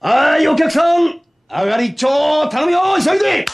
はい、お客さん、上がり一丁頼むよ、急いで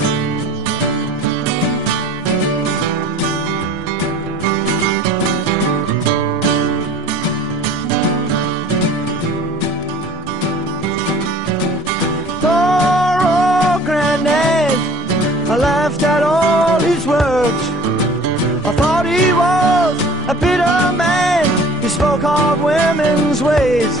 a bitter man. who spoke of women's ways.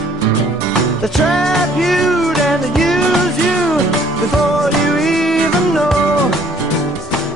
They trap you and they use you before you even know.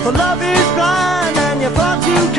But love is blind and you're far too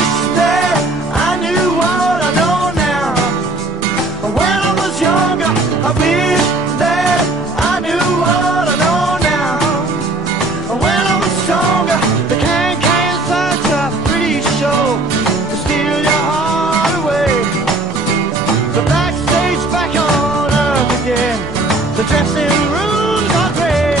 The dressing rooms are great.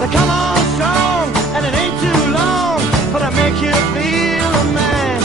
They come on strong, and it ain't too long but I make you feel a man.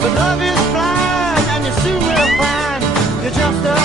But love is blind, and you soon will find you're just a